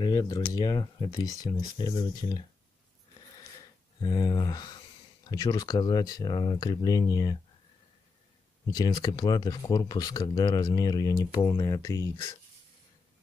Привет, друзья! Это истинный исследователь. Э, хочу рассказать о креплении материнской платы в корпус, когда размер ее не полный ATX.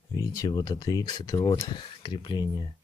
Видите, вот ATX это вот крепление.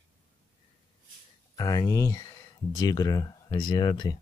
А они, дегра, азиаты,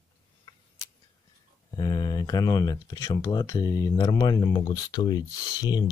э, экономят. Причем платы нормально могут стоить 7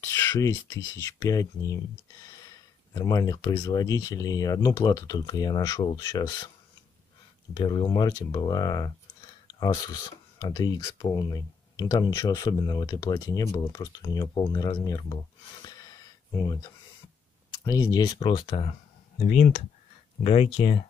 6 тысяч, 5, не, нормальных производителей. Одну плату только я нашел сейчас. 1 марте была Asus ATX полный. Ну там ничего особенного в этой плате не было, просто у нее полный размер был. Вот. И здесь просто винт, гайки.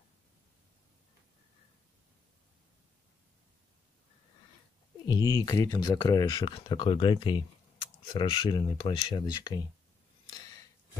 И крепим за краешек такой гайкой с расширенной площадочкой.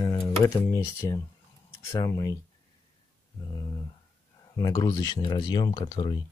Э, в этом месте самый э, нагрузочный разъем, который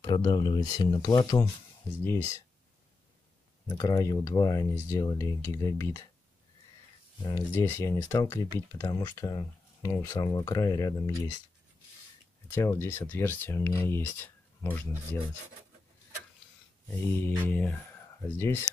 продавливает сильно плату. Здесь на краю 2 они сделали гигабит. Э, здесь я не стал крепить, потому что ну, у самого края рядом есть. Хотя вот здесь отверстие у меня есть. Можно сделать. И здесь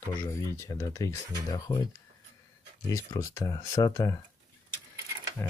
тоже, видите, до TX не доходит. Здесь просто SATA. Э,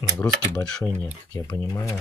нагрузки большой нет, как я понимаю.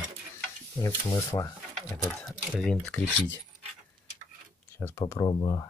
Нет смысла этот винт крепить. Сейчас попробую.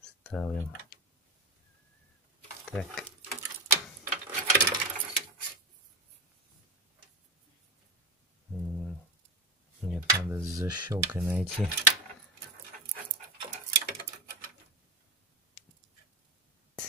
Ставим. Так. Нет, надо с защелкой найти.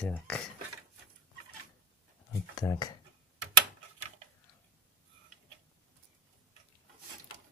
Так. Вот так.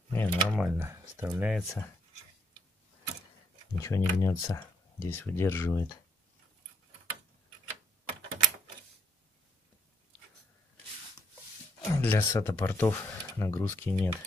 Не, нормально. Вставляется. Ничего не гнется. Здесь выдерживает. Для SATA портов нагрузки нет.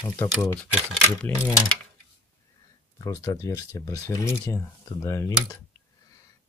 Вот такой вот способ крепления. Просто отверстие просверлите, туда винт,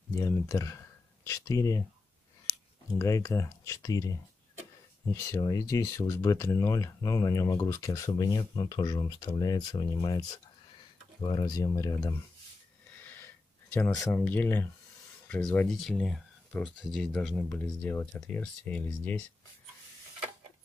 диаметр 4, гайка 4 и все. И здесь USB 3.0, ну на нем огрузки особо нет, но тоже он вставляется, вынимается, два разъема рядом. Хотя на самом деле производители просто здесь должны были сделать отверстие или здесь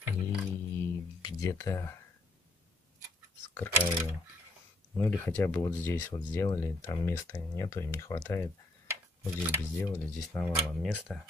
и где-то с краю ну или хотя бы вот здесь вот сделали, там места нету, им не хватает. Вот здесь бы сделали, здесь навалом места.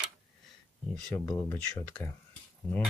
И все было бы четко. Но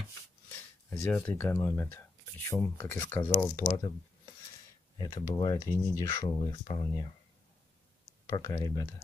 азиаты экономят. Причем, как я сказал, платы это бывает и не дешевые вполне. Пока, ребята.